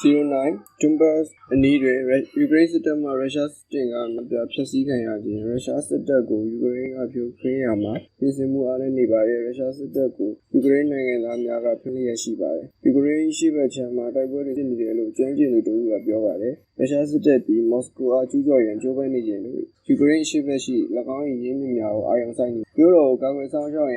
09 Donbass အနီးတွင်ယူကရိန်းစစ်တပ်မှရုရှားစစ်တင်ကမပြဖျက်ဆီးခံရခြင်းရုရှားစစ်တပ်ကိုယူကရိန်းကဖြိုခွင်းရမှာပြင်ဆင်မှုအားနည်းနေပါတယ်ရုရှားစစ်တပ်ကိုယူကရိန်းနိုင်ငံသားများကဖိနှိပ်ရရှိပါတယ်ယူကရိန်းရှိဘက်ခြမ်းမှာတိုက်ပွဲတွေဖြစ်နေတယ်လို့ကျွမ်းကျင်သူတို့ကပြောပါတယ်ရုရှားစစ်တပ်သည်မော်စကိုအားကျူးကျော်ရန်ကြိုးပမ်းနေခြင်းတွင်ယူကရိန်းရှိဘက်ရှိ၎င်း၏ရင်းမြစ်များကိုအာရုံစိုက်နေ မြို့တော်ကိုကာကွယ်ဆောင်ရှောက်ရ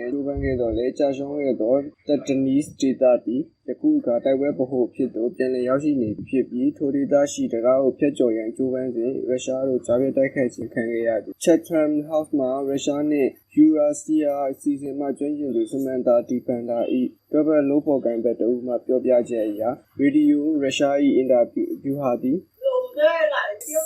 န်ကြိုးပမ်းခဲ့သောလဲကြာရှုံးခဲ့သောတက်တနီးစ်ဒေတာသည်ယခုအခါတိုက်ပွဲဗဟိုဖြစ်သို့ပြန်လည်ရောက်ရှိနေပြီဖြစ်ပြီးထိုဒေသရှိတရားကိုဖျက်ကျော်ရန်ကြိုးပမ်းစဉ်ရုရှားတို့ကြားပြတိုက်ခိုက်ခြင်းခံခဲ့ရသည် Chatham House မှာရုရှားနှင့် Eurasia အစီအစဉ်မှကျွမ်းကျင်သူစမန်တာဒီပန်ဒါ၏တွဲဘက်လို့ပေါ်ကိုင်ဘက်တဦးမှပြောပြချက်အရရေဒီယိုရုရှား၏အင်တာဗျူးဟာသည်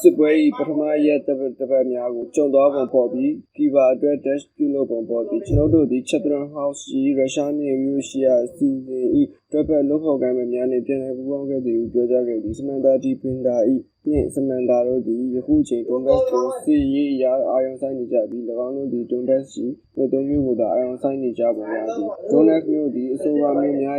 စစ်ပွဲ၏ပထမရက်တပတ်တပတ်များကိုကြုံသွားပုံပေါ်ပြီးကီဘာအတွက် dash ပြုလုပ်ပုံပေါ်သည်ကျွန်ုပ်တို့သည် Chatham House ရှိရုရှားနှင့် Eurasia အစီအစဉ်၏တွဲဘက်လို့ပေါ်ကိုင်ဘက်များနှင့်ပြန်လည်ပူးပေါင်းခဲ့သည်ဟုပြောကြားခဲ့သည်စမန်တာဒီပန်ဒါ၏ နှင့်စမန်တာတို့သည်ယခုချိန်တွန်ဘတ်ကိုစစ်ရေးအရာအာရုံစိုက်နေကြပြီး၎င်းတို့သည်တွန်ဘတ်ရှိမြို့သုံးမြို့ကိုသာအာရုံစိုက်နေကြပုံရသည်ဒိုနက်မြို့သည်အဆိုပါမြို့များ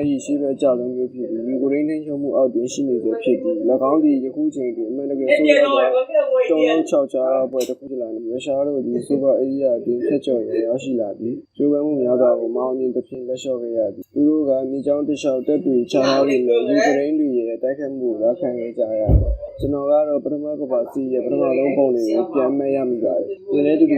၏ရှိဘက်ကျဆုံးမြို့ဖြစ်ပြီးယူကရိန်းနှိမ်းချုံမှုအောက်တွင်ရှိနေစေဖြစ်ပြီး၎င်းသည်ယခုချိန်တွင်အမှန်တကယ်ဆိုးရွားသောတုံ့လုံးချောက်ချားပွဲတစ်ခုဖြစ်လာပြီးရုရှားတို့သည်ဆိုပါအေရီးယာတွင်ဖျက်ချော်ရန်ရောက်ရှိလာပြီးကျိုးပမ်းမှုများစွာကိုမောင်းအမြင်တစ်ဖြင့်လက်လျှော့ခဲ့ရသည်သူတို့ကမြေကြောင်းတစ်လျှောက်တက်တွေချထားပြီးယူကရိန်းတွေရဲ့တိုက်ခတ်မှုကိုလက်ခံခဲ့ကြရသည်ကျွန်တော်ကတော့ပထမကမ္ဘာစစ်ရဲ့ပထမဆုံးပုံတွေကိုပြန်မဲ့ရမိပါတယ်။ဒီနေ့တူတူ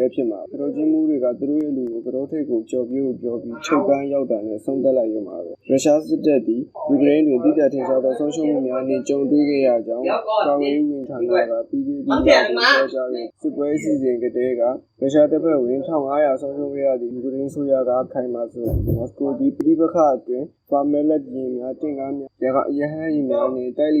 ပဲဖြစ်မှာ။ကတော်ချင်းမှုတွေကသူတို့ရဲ့လူကိုကတော်ထိတ်ကိုကြော်ပြို့ပြောပြီးချုပ်ပန်းရောက်တာနဲ့ဆုံးသက်လိုက်ရုံပါပဲ။ရုရှားစစ်တပ်သည်ယူကရိန်းတွင်တိကျထင်ရှားသောဆုံးရှုံးမှုများနှင့်ကြုံတွေ့ခဲ့ရကြောင်းကာဝေးဝင်ဌာနကပြီးပြီးပြီးပြောကြားပြီးစစ်ပွဲစီစဉ်ကတည်းကရုရှားတပ်ဖွဲ့ဝင်1500ဆုံးရှုံးခဲ့ရသည့်ယူကရိန်းဆိုရကခိုင်မာဆိုမော်စကိုဒီပြည်ပခအတွင်ဖာမဲလက်ပြင်များတင်ကားများရဟရဟန်းရင်များနှင့်တိုက်လျ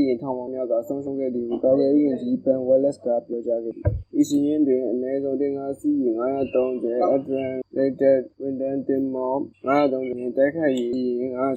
င်ထောင်ပေါင်းများစွာဆုံးရှုံးခဲ့သည်ဟုကာဝေးဝင်ကြီးပန်ဝဲလက်စ်ကပြောကြားခဲ့သည်။ဤစီရင်တွင်အနည်းဆုံးတင်ကားစီးရင်930အ ဒရန်လက်တက်ဝင်းတန်တင်မော930ရင်တိုက်ခိုက်ရင်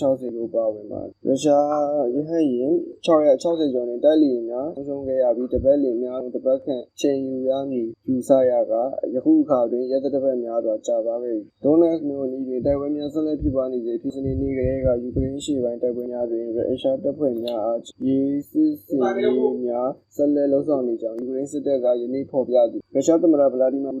960ကိုပါဝင်ပါရုရှားရဟတ်ရင်660ကျော်နှင့်တိုက်လျင်များဆုံးရှုံးခဲ့ရပြီးတပတ်လျင်များတပတ်ခန့်ချိန်ယူရမည်ယူဆရကယခုအခါတွင်ရက်တပတ်များစွာကြာသွားခဲ့သည်။ဒိုနက်မြို့နီတွင်တိုက်ပွဲများဆက်လက်ဖြစ်ပွားနေစေဖြစ်စနေနေ့ကလေးကယူကရိန်းရှေ့ပိုင်းတိုက်ပွဲများတွင်ရုရှားတပ်ဖွဲ့များအားရေးစစ်စင်ရေးများဆက်လက်လှုပ်ဆောင်နေကြောင်းယူကရိန်းစစ်တပ်ကယနေ့ဖော်ပြသည်ရုရှားသမ္မတဗလာဒီမာပူ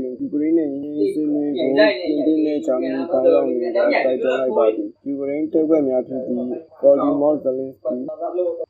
တင်ယူကရိန်းနှင့်ရင်းနှီးဆွေးနွေးကိုပြင်သစ်နှင့်ဂျာမနီကောင်းဆောင်တွေကတိုက်တွန်းလိုက်ပါသည်ယူကရိန်းတပ်ဖွဲ့များဖြစ်သည့်ကော်ဒီမော့ဇလင်စကီ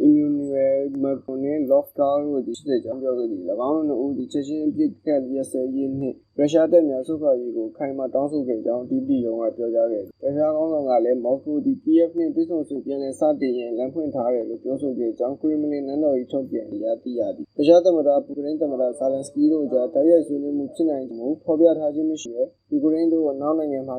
အီမြူနွယ်မက်ကွန်နှင့်လော့ဖ်ကာတို့သည်စစ်ကြောင်းပြောခဲ့သည်၎င်းတို့ဦးသည်ချက်ချင်းအပြစ်ကတ်ရက်စဲရေးနှင့် ရုရှားတပ်များဆုတ်ခွာရေးကိုခိုင်မာတောင်းဆိုခဲ့ကြောင်းဒီပီယုံကပြောကြားခဲ့တယ်ရုရှားကောင်းဆောင်ကလည်းမော်စကိုသည် KF နှင့်တွဲဆုံဆွေးပြန်လည်စတင်ရန်လမ်းဖွင့်ထားတယ်လို့ပြောဆိုခဲ့ကြောင်းခရမလင်နန်းတော်၏ထုတ်ပြန်ရသိရသည်ရုရှားသမ္မတပူကရင်းသမ္မတဇာလန်စကီတို့ကြားတိုက်ရိုက်ဆွေးနွေးမှုဖြစ်နိုင်မှုဖော်ပြထားခြင်းမရှိဘဲယူကရိန်းတို့အနောက်နိုင်ငံမှ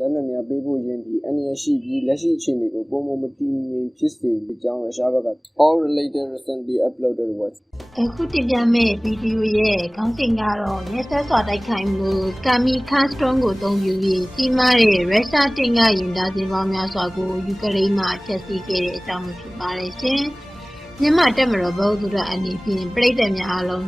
လက်နက်များပေးပို့ခြင်းသည်အန္တရာယ်ရှိပြီးလက်ရှိအခြေအနေကိုပုံမမတည်ငြိမ်ဖြစ်စေကြောင်းရုရှားဘက်က All related recently uploaded watch အခုတင်ပြမယ့် ဗီဒီယိုရဲ့ခေါင်းစဉ်ကတော့ရဲစက်စွာတိုက်ခိုက်မှုကာမီခါစထရွန်ကို အသုံးပြုပြီး ကြီးမားတဲ့ ရုရှားတင်ကရင်သားစင်ပေါင်းများစွာကို ယူကရိန်းမှဖျက်ဆီးခဲ့တဲ့အကြောင်း ဖြစ်ပါတယ်ရှင်။မြန်မာတက်မတော်ဘုဒ္ဓအနေဖြင့်ပြည်သက်များအားလုံး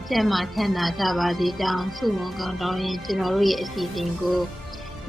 ကျမ်းမာချမ်းသာကြပါစေကြောင်း ဆုမွန်ကောင်းတောင်းရင်ကျွန်တော်တို့ရဲ့ အစီအစဉ်ကို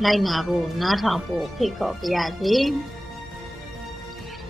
လိုက်နာဖို့ နားထောင်ဖို့ ဖိတ်ခေါ်ပါရစေ။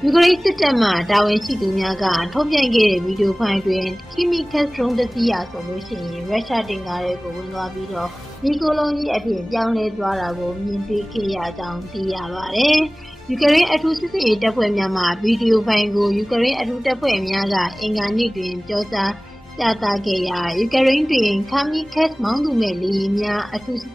ယူကရိန်းစစ်တပ်မှ တာဝန်ရှိသူများက ထုတ်ပြန်ခဲ့တဲ့ဗီဒီယိုဖိုင်တွင်ခီမီကက်စဒရုန်းတစ်စီးရဆိုလို့ရှိရင် ရုရှားတင်ကားတွေကို ဝင်သွားပြီးတော့မိကိုလုံးကြီးအပြင်ပြောင်းလဲသွားတာကို မြင်တွေ့ခဲ့ရကြောင်း သိရပါတယ်။ယူကရိန်း အထူးစစ်စေးတပ်ဖွဲ့များမှဗီဒီယိုဖိုင်ကို ယူကရိန်း အထူးတပ်ဖွဲ့များက အင်္ဂါနေ့တွင် ပြောကြား ပြသခဲ့ရာ ယူကရိန်းတွင်ခါမီကက်မောင်းသူမဲ့ လေယာဉ်များ အထူးစစ်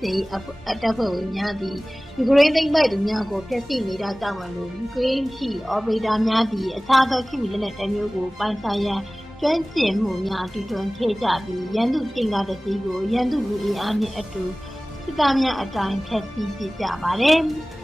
စေးတပ်ဖွဲ့ဝင်များသည် ယူကရိန်းသိမ်းပိုက်သူများကို ဖျက်ဆီးနေတာကြောင့်မလို့ ယူကရိန်းရှိ အော်ပရေတာများသည် အခြားသောခိမီလက်နက်တမျိုးကို ပိုင်ဆိုင်ရန် ကျွမ်းကျင်မှုများတည်ထွင်ခဲ့ကြပြီး ရန်သူတင်ကားတစ်စီးကို ရန်သူလူအင်အားနှင့်အတူ စစ်သားများအတိုင်း ဖျက်ဆီးပစ်ကြပါတယ်။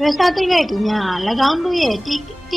ရုရှားသိမ်းလိုက်သူများ၎င်းတို့ရဲ့တ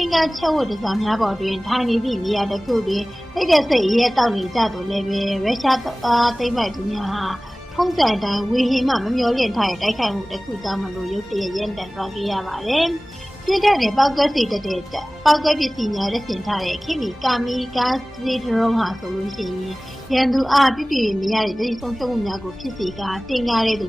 င်ကားချက်ဝတ်တစားများပေါ်တွင် ထိုင်နေသည့်နေရာတစ်ခုတွင် တိတ်တဲ့စိတ်ရဲတောက်နေကြသူလည်းပဲ ရုရှားသားသိမ်းလိုက်သူများဟာထုံးစံတိုင်း ဝေဟင်မှ မမျောလင့်ထားတဲ့ တိုက်ခိုက်မှုတစ်ခုကြောင့်မလို့ ရုတ်တရက်ရန်တန်သွားခဲ့ရပါတယ်။စစ်တပ်နဲ့ ပောက်ကွဲစီတက်တဲ့ ပောက်ကွဲပစ္စည်းများလက်ဆင်ထားတဲ့ခိမီကာမီကာစီဒရုံဟာဆိုလို့ရှိရင် ရန်သူအား ပြပြမရတဲ့ဒီဆုံးရှုံးမှုများကို ဖြစ်စေကတင်ကားတဲ့သူ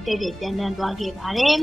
တိတ်တဲ့ကြမ်းတမ်းသွားခဲ့ပါတယ်။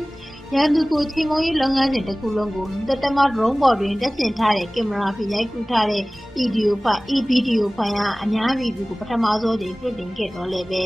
ရန်သူကို ချိန်မုံရေးလုပ်ငန်းစဉ်တစ်ခုလုံးကိုတတမဒရုန်းပေါ်တွင်တက်ဆင်ထားတဲ့ ကင်မရာဖြင့် ရိုက်ကူးထားတဲ့ EDO ဖိုင် EVDO ဖိုင်ကအများပြည်သူကို ပထမဆုံးချိန်တွေ့တင်ခဲ့တော့လည်းပဲ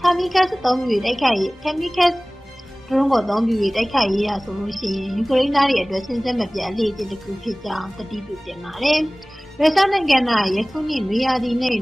Kamikaze အသုံးပြုပြီးတိုက်ခိုက်ရေး Kamikaze ဒရုန်းကို အသုံးပြုပြီးတိုက်ခိုက်ရေးရဆိုလို့ရှိရင် ယူကရိန်းသားတွေအတွက် စဉ်ဆက်မပြတ် အလေးအကျင့်တစ်ခုဖြစ်ကြောင်းတတိပြုတင်ပါတယ်။ရုရှားနိုင်ငံကယခုနှစ် နွေရာသီနဲ့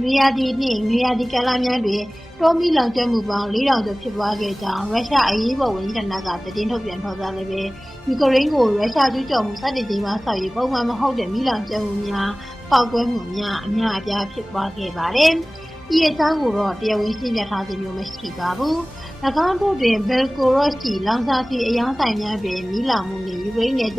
နွေရာသီနှင့် နွေရာသီကာလများတွင် တောမီလောင်ကျွမ်းမှုပေါင်း4000ကျော် ဖြစ်ပွားခဲ့ကြောင်း ရုရှားအရေးပေါ်ဝန်ကြီးဌာနက သတင်းထုတ်ပြန်ထောက်ထားလည်းပဲ ယူကရိန်းကို ရုရှားကျူးကျော်မှု စတင်ချိန်မှဆောက်ရပုံမှန်မဟုတ်တဲ့ မီလောင်ကျွမ်းမှုများ ပောက်ကွဲမှုများ အများအပြား ဖြစ်ပွားခဲ့ပါတယ်။ဒီအကြောင်းကိုတော့ တရားဝင် ရှင်းပြထားခြင်းမျိုး မရှိပါဘူး။၎င်းတို့တွင်ဘယ်ကိုရော့ရှိ လောင်စာစီအယောင်းဆိုင်များတွင် မီလောင်မှုနှင့် ယူကရိန်းနယ်စ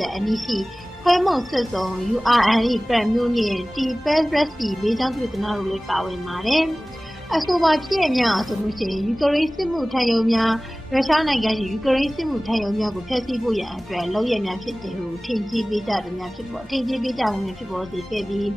ပ်အနီးရှိ ခွဲမုံစစ်စုံ URNE ပြည်မျိုးနှင့် TPSRC လေးချောင်းပြည်ကနာတို့လည်း ပါဝင်ပါတယ်။အဆိုပါဖြစ်ရများဆိုလို့ရှိရင် ယူကရိန်းစစ်မှုထမ်းရုံများ ရုရှားနိုင်ငံရှိ ယူကရိန်းစစ်မှုထမ်းရုံများကို ဖျက်ဆီးဖို့ရန်အတွက် လုပ်ရများဖြစ်တယ်ဟု ထင်ကြီးပေးကြတယ်များဖြစ်ပေါ်ထင်ကြီးပေးကြမှုများ ဖြစ်ပေါ်စေခဲ့ပြီး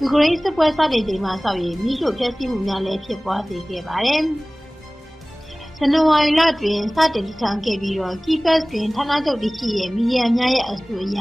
ယူကရိန်းစစ်ပွဲ စတင်ချိန်မှဆောက်ရည်မိရှို့ဖျက်ဆီးမှုများလည်း ဖြစ်ပွားစေခဲ့ပါတယ်။ဇန်နဝါရီလတွင် စတင်တည်ထောင်ခဲ့ပြီးတော့ Kiev တွင် ဌာနချုပ်တည်ရှိရဲ့ မီဒီယာများရဲ့ အဆိုအရ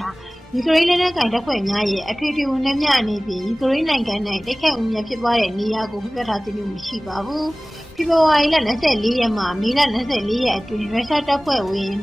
ယူကရိန်းလက်နက်ကိုင်တပ်ဖွဲ့များရဲ့ အထွေထွေဝန်ထမ်းများအနေဖြင့် ယူကရိန်းနိုင်ငံ၌တိုက်ခိုက်မှုများဖြစ်ပွားတဲ့နေရာကိုပြသထားခြင်းမရှိပါဘူး။ဖေဖော်ဝါရီလ24ရက်မှ မေလ24ရက်အတွင်း ရုရှားတပ်ဖွဲ့ဝင်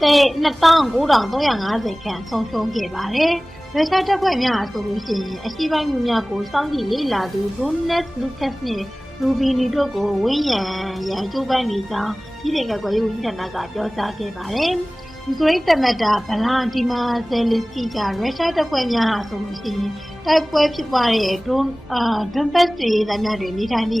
29,350ခန့် ဆုံးရှုံးခဲ့ပါတယ်။ရုရှားတပ်ဖွဲ့များဆိုလို့ရှိရင် အရှိပိုင်းမျိုးများကို စောင့်ကြည့်လေ့လာသူ Donetsk Lukas နှင့်ရူဘီနီတို့ကိုဝင်းရံရန်ကျိုးပန်းနေကြောင်းပြည်ထောင်ကွယ်ရေးဝန်ကြီးဌာနက ပြောကြားခဲ့ပါတယ်။ ယူကရိန်းသမ္မတဗလာဒီမာဇယ်လစ်စကီကရုရှားတပ်ဖွဲ့များဟာဆိုလို့ရှိရင် တိုက်ပွဲဖြစ်ပွားတဲ့ဒွန်အာဒွန်ဘတ်ဒေသများတွင် နေထိုင်နေ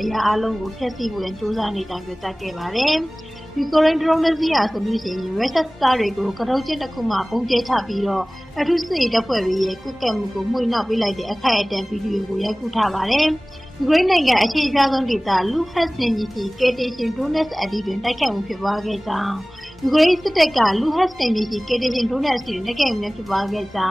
အရာအလုံးကို ဖျက်ဆီးဖို့စ조사နေကြောင်း ပြောကြားခဲ့ပါတယ်။ယူကရိန်း ဒရုန်းတစ်စီးဟာဆိုလို့ရှိရင် ရုရှားစတားတွေကို ကတုတ်ကျင်းတစ်ခုမှပုံကျဲချပြီးတော့ အထူးစစ်ရေးတပ်ဖွဲ့တွေရဲ့ကုကက်မှုကိုမှွေနှောက်ပေးလိုက်တဲ့ အခိုက်အတန့်ဗီဒီယိုကို ရိုက်ကူးထားပါတယ်။ယူကရိန်းနိုင်ငံအခြေအပြဆုံးဒေသလူဟတ်စင်ကြီးစီကေတေရှင်ဒိုနက်စ်အဒီတွင် တိုက်ခိုက်မှု ဖြစ်ပွားခဲ့ကြောင်း ယူကရိန်းစစ်တပ်ကလူဟတ်စင်ကြီးစီကေတေရှင်ဒိုနက်စ်တွင်တိုက်ခိုက်မှုဖြစ်ပွားခဲ့ကြော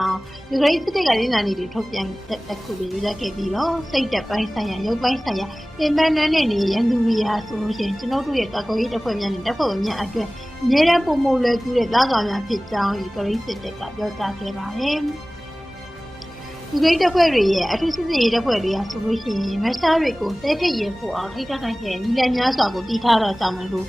င်း ယူကရိန်းစစ်တပ်ကလင်းလာနေတွေထုတ်ပြန်တဲ့ခုပဲရေးခဲ့ပြီးတော့စိတ်တက်ပိုင်းဆိုင်ရာ ရုပ်ပိုင်းဆိုင်ရာတင်ပန်းနှမ်းတဲ့နေရန်သူတွေဟာဆိုလို့ရှိရင် ကျွန်တော်တို့ရဲ့ ကာကွယ်ရေးတပ်ဖွဲ့များနဲ့တပ်ဖွဲ့ဝင်များအတွက် အများအားပုံမလွယ်ကူတဲ့သားကောင်များဖြစ်ကြောင်း ယူကရိန်းစစ်တပ်က ပြောကြားခဲ့ပါတယ်။ယူကရိန်းတပ်ဖွဲ့တွေရဲ့ အထူးစစ်ရေးတပ်ဖွဲ့တွေဟာဆိုလို့ရှိရင် ရုရှားတွေကိုတဲထိတ်ရဖို့အောင် ထိထားနိုင်တဲ့ညီလက်များစွာကိုတည်ထားတော့ကြောင်းမလို့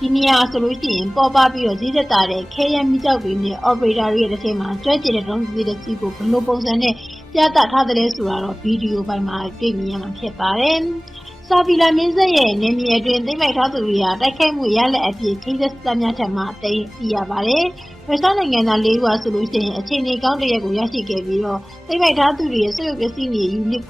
ဒီနေရာဆိုလို့ရှိရင်ပေါ်ပပြီးတော့ဈေးသက်တာတဲ့ခဲရမိကြောက်တွေနဲ့ operator တွေရဲ့တစ်ချိန်မှာကျွဲကျင်တဲ့ drone စီးတဲ့စီးကိုဘယ်လိုပုံစံနဲ့ပြသထားတယ်ဆိုတာတော့ဗီဒီယိုပိုင်းမှာတွေ့မြင်ရမှာဖြစ်ပါတယ်။စာပီလာမင်းဆက်ရဲ့နေမြေအတွင်းသိမ့်မိုက်ထားသူတွေဟာတိုက်ခိုက်မှုရလက်အဖြစ်ခိသက်စတများထက်မှသိသိရပါတယ်။ရုရှားနိုင်ငံသား၄ဦးဟာဆိုလို့ရှိရင်အခြေအနေကောင်းတစ်ရက်ကိုရရှိခဲ့ပြီးတော့သိမ့်မိုက်ထားသူတွေရဲ့ဆွေပစ္စည်းတွေ unit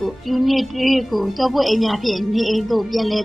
ကို unit တွေကိုကြောပွေအိမ်များဖြင့်နေအိမ်သို့ပြန်လဲ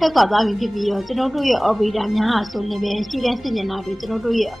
ထွက်ခွာသွားပြီဖြစ်ပြီးတော့ကျွန်တော်တို့ရဲ့ operator များဟာဆိုလည်းပဲရှိတဲ့စစ်မျက်နှာတွေကျွန်တော်တို့ရဲ့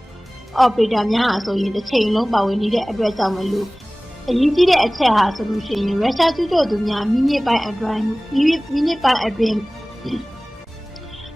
operator များဟာဆိုရင်တစ်ချိန်လုံးပါဝင်နေတဲ့အတွက်ကြောင့်မလို့အရေးကြီးတဲ့အချက်ဟာဆိုလို့ရှိရင်ရုရှားကျူးကျော်သူများမိနစ်ပိုင်းအတွင်းမိနစ်ပိုင်းအတွင်း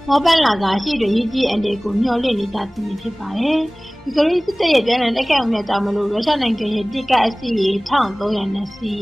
မောပန်လာကရှေ့တွင်ရည်ကြီးအန်တေကိုမျှော်လင့်နေတာဖြစ်ပါတယ်။ဒီကရိစစ်တပ်ရဲ့ပြန်လည်တိုက်ခိုက်မှုကြောင့်မလို့ရုရှားနိုင်ငံရဲ့တစ်ကအစီရေ1300စီ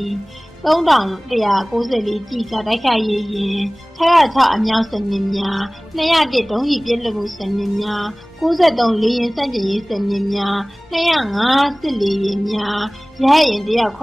3194ကြီးကတိုက်ခိုက်ရေးရင်606 အမြောက်စနစ်များ 201 ဒုံးကြီးပြစ်လက်မှုစနစ်များ 93 လေရင်စန့်ကျင်ရေးစနစ်များ 205 စစ်လေရင်များ ရဟရင်190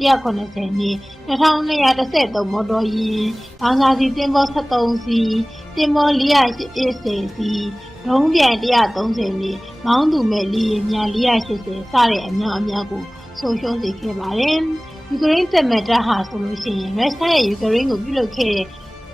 190နှင့်2213မော်တော်ယာဉ်ဘောင်စာစီတင်ဘော73စီးတင်ဘော480စီး ဒုံးပြန်130နှင့် မောင်းသူမဲ့ လေရင်များ480စတဲ့ အမြောက်အများကို ဆုံးရှုံးစေခဲ့ပါတယ်။ ယူကရိန်းသမ္မတဟာဆိုလို့ရှိရင် ရုရှားရဲ့ယူကရိန်းကိုပြုလုပ်ခဲ့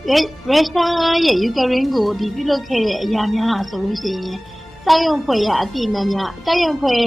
တဲ့ရုရှားရဲ့ယူကရိန်းကိုဒီပြုလုပ်ခဲ့တဲ့အရာများဟာဆိုလို့ရှိရင်တောက်ရုံဖွဲ့ရအတိအမှန်များအတောက်ရုံဖွဲ့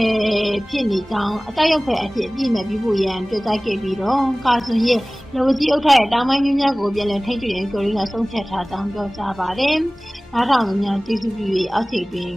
ဖြစ်နေကြောင်းအတောက်ရုံဖွဲ့အဖြစ်အပြည့်မဲ့ပြီးဖို့ရန်တွေ့ကြခဲ့ပြီးတော့ကာဆွန်ရဲ့လူကြီးအုပ်ထရဲ့တောင်ပိုင်းမျိုးများကိုပြန်လည်ထိန်းချုပ်ရန်ကိုရင်းကဆုံးဖြတ်ထားကြောင်းပြောကြားပါတယ်။နားထောင်သူများကျေးဇူးပြု၍အောက်ခြေတွင်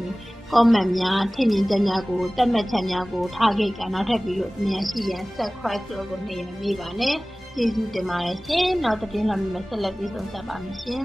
comment များထင်မြင်ချက်များကိုတက်မှတ်ချက်များကိုထားခဲ့ကနောက်ထပ်ပြီးတော့အများရှိရန် subscribe လို့ကိုနှိမ့်ရမိပါနဲ့ကျေးဇူးတင်ပါတယ်ရှင်နောက်တစ်တင်လာမယ့်ဆက်လက်ပြီးဆုံးသက်ပါမယ်ရှင်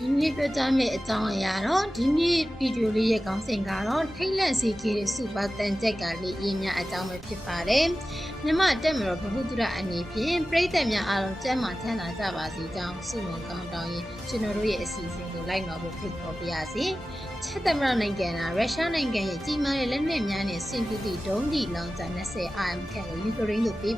ဒီနေ့ပြောကြမယ့်အကြောင်းအရာတော့ဒီနေ့ဗီဒီယိုလေးရဲ့ခေါင်းစဉ်ကတော့ထိတ်လန့်စေခဲ့တဲ့စူပါတန်ကြက်ကလေးအင်းများအကြောင်းပဲဖြစ်ပါတယ်။မြမတက်မတော်ဘဟုတုရအနေဖြင့်ပြည်သက်များအားလုံးကျမ်းမာချမ်းသာကြပါစေကြောင်းဆုမွန်ကောင်းတောင်းရင်ကျွန်တော်တို့ရဲ့အစီအစဉ်ကိုလိုက်နော်ဖို့ဖိတ်ခေါ်ပါရစေ။ချက်သမရနိုင်ငံကရုရှားနိုင်ငံရဲ့ကြီးမားတဲ့လက်နက်များနဲ့စင်တူတီဒုံးဒီလောင်စာ20 IM ခန့်ကိုယူကရိန်းတို့ပေး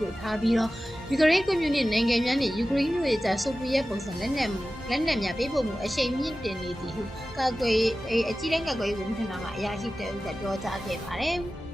ပို့ထားပြီးတော့ယူကရိန်းကွန်မြူနတီနိုင်ငံများနဲ့ယူကရိန်းတို့ရဲ့ကြာဆိုဗီယက်ပုံစံလက်နက်လက်နက်များပေးပို့မှုအရှိန်မြင့်တင်နေသည်ဟုကာကွယ်ရေးအကြီးတန်းကာကွယ်ရေးဝန်ထမ်းမှအရာရှိတအုပ်ကပြောကြားခဲ့ပါတယ်။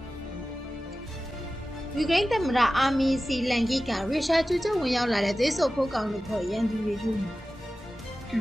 ယူကရိန်းသမ္မတအာမီစီလန်ကီကရုရှားကျူးကျော်ဝင်ရောက်လာတဲ့သေဆုပ်ဖို့ကောင်လို့ခေါ်ရန်သူတွေကို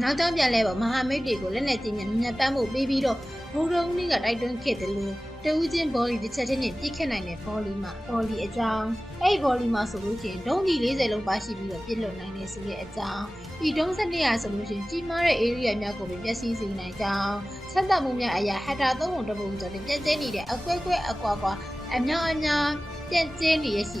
နောက်တော့ပြန်လဲပေါ့မဟာမိတ်တွေကိုလက်နက်ကြီးများမြတ်တမ်းမှုပေးပြီးတော့ဘုံတော်ဦးကတိုက်တွန်းခဲ့တယ်လို့တဦးချင်းဘောလီတစ်ချက်ချင်းနဲ့ပြစ်ခတ်နိုင်တဲ့ဘောလီမှာဘောလီအကြောင်းအဲ့ဘောလီမှာဆိုလို့ချင်းဒုံးဒီ40လုံးပါရှိပြီးတော့ပြစ်လွတ်နိုင်တယ်ဆိုတဲ့အကြောင်း ဒီဒုံးစက်တရဆိုလို့ချင်းကြီးမားတဲ့ area များကိုပဲပျက်စီးစေနိုင်ကြောင်းဆက်သက်မှုများအရာဟက်တာသုံးပုံတစ်ပုံကျော်နဲ့ပြည့်ကျဲနေတဲ့အကွဲကွဲအကွာကွာအများအများပြည့်ကျဲနေရရှိ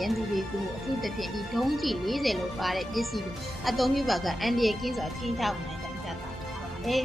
ရန်သူတွေကိုအထူးသဖြင့်ဒီဒုံးကြီး40လုံးပါတဲ့ပစ္စည်းကိုအသုံးပြုပါကအန်ဒီရဲ့ကင်းစွာထိန်းထားနိုင်တဲ့အကြောင်းပြတာပါပဲ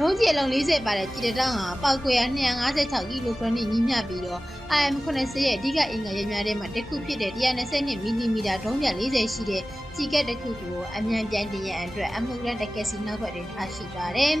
ဒုံးကြီးအလုံး40ပါတဲ့ကြည်တောင်ဟာပောက်ကွယ်256ကီလိုဂရမ်နဲ့ညီမျှပြီးတော့ IM80 ရဲ့အဓိကအင်္ဂါရများထဲမှာတစ်ခုဖြစ်တဲ့120မီလီမီတာဒုံးပြ40ရှိတဲ့ကြီးကက်တစ်ခုကိုအမြန်ပြန်တင်ရန်အတွက်အမှုရန်တကက်စီနောက်ဘက်တွင်ထားရှိပါတယ်။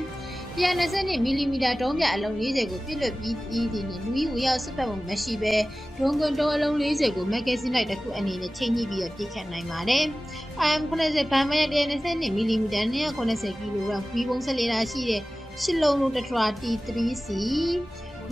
120မီလီမီတာဒုံးပြအလုံး40ကိုပြစ်လွတ်ပြီးပြီးဒီနေ့လူကြီးဝရောက်စွပ်ပတ်မှုမရှိဘဲဒုံးကွန်တုံးအလုံး40ကိုမက်ကက်စီလိုက်တစ်ခုအနေနဲ့ချိန်ညှိပြီးတော့ပြစ်ခတ်နိုင်ပါတယ်။ IM80 ဘန်မရ120မီလီမီတာ290ကီလိုဂရမ်ခွီးပုံဆက်လေတာရှိတဲ့ ရှစ်လုံးလုံးတထရာ T3C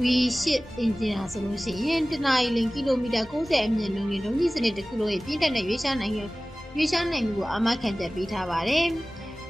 V8 အင်ဂျင်ဟာဆိုလို့ရှိရင်တနအီလင်ကီလိုမီတာ90အမြင့်လုံးနဲ့လုံးကြီးစနစ်တစ်ခုလုံးရဲ့ပြင်းထန်တဲ့ရွေးရှားနိုင်ငံရွေးရှားနိုင်မှုကိုအာမခံချက်ပေးထားပါတယ်။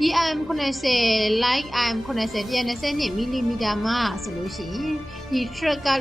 DM 80 like IM 80 120မီလီမီတာမှာဆိုလို့ရှိရင်ဒီ tracker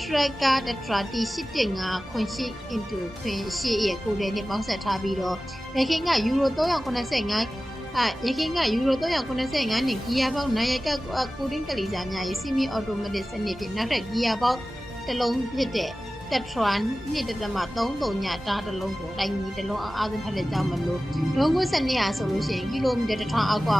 tracker tetra T8.5 ခွင်ရှိ into ခွင်ရှိရဲ့ကိုယ်တည်းနဲ့ပေါင်းစပ်ထားပြီးတော့ရခိုင်ကယူရို385 အာရခိုင်ကယူရို395နှစ်ဂီယာပေါက်နိုင်ရကကိုတင်းကလီစာများရဲ့ semi automatic စနစ်ဖြင့်နောက်ထပ်ဂီယာပေါက်တစ်လုံးဖြစ်တဲ့ Tetra 2.33ညတားတစ်လုံးကိုတိုင်းကြီးတစ်လုံးအားအားစင်းထက်လက်ကြောင်းမလို့ဒုံးကွစနစ်ဟာဆိုလို့ရှိရင်ကီလိုမီတာ1000အောက်ကွာ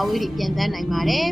ဝေးတွေပြန်တန်းနိုင်ပါတယ်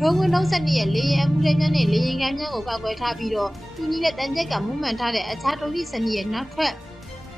ဒုံးကွနှုတ်စနစ်ရဲ့လေယာဉ်အမှုတွေများနဲ့လေယာဉ်ကမ်းများကိုကောက်ွယ်ထားပြီးတော့တူညီတဲ့တန်ကြက်ကမူးမှန်ထားတဲ့အခြားဒုံးကြီးစနစ်ရဲ့နောက်ထပ်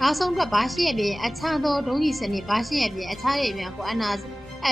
နောက်ဆုံးထွက်ဘာရှိရပြင်အခြားသောဒုံးကြီးစနစ်ဘာရှိရပြင်အခြားရဲ့ပြန်ကိုအနာ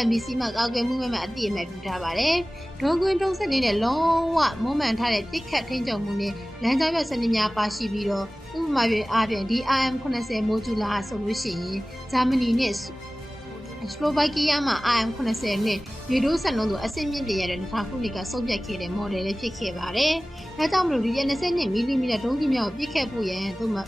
MBC မှာကောက်ကွယ်မှုမဲ့မဲ့အတိအမဲ့ပြုထားပါတယ်။ဒုံကွင်းတုံးစနစ်နဲ့လုံးဝမွမ်းမံထားတဲ့တစ်ခတ်ထိန်းချုပ်မှုနဲ့လမ်းကြောင်းပြစနစ်များပါရှိပြီးတော့ဥပမာပြအားဖြင့် DIM 80 modular ဆိုလို့ရှိရင်ဂျာမနီနဲ့စလိုဗက်ကီးယားမှာ IM 80နဲ့ရေဒိုးစံလုံးတို့အဆင့်မြင့်တရတဲ့20ခုနှစ်ကစုပ်ပြတ်ခဲ့တဲ့ model လေးဖြစ်ခဲ့ပါတယ်။ဒါကြောင့်မလို့ဒီ20မီလီမီတာဒုံးကြီးများကိုပြစ်ခတ်ဖို့ရန်သို့မ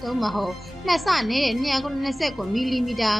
ဟုတ်မဟုတ်နှစ်ဆနေတဲ့290မီလီမီတာ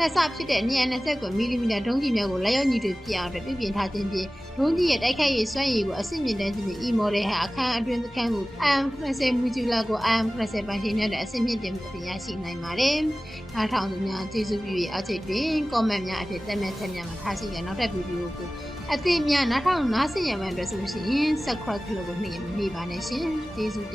နှစ်ဆဖြစ်တဲ့229မီလီမီတာဒုံးကျည်များကိုလက်ရောက်ညီတွေပြအောင်ပြုပြင်ထားခြင်းဖြင့်ဒုံးကျည်ရဲ့တိုက်ခိုက်ရေးစွမ်းရည်ကိုအဆင့်မြင့်တန်းခြင်းဖြင့် e model ဟာအခန်းအတွင်းအခန်းကို IM80 modular ကို IM80 ပိုင်ရှင်များတဲ့အဆင့်မြင့်တင်မှုပြင်ရရှိနိုင်ပါတယ်။အားထောင်သူများကျေးဇူးပြု၍အချိတ်တွင် comment များအဖြစ်တက်မဲ့ချက်များမှာထားရှိကြနောက်ထပ်ဗီဒီယိုကိုအသိများနားထောင်နားဆင်ရမှန်အတွက်ဆိုလို့ရှိရင် subscribe လုပ်လို့နှိမ့်ရမမေ့ပါနဲ့ရှင်။ကျေးဇူးတ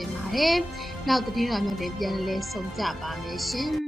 င်ပါတယ်။နောက်သတင်းတော်များတွေပြန်လည်ဆုံကြပါမယ်ရှင်။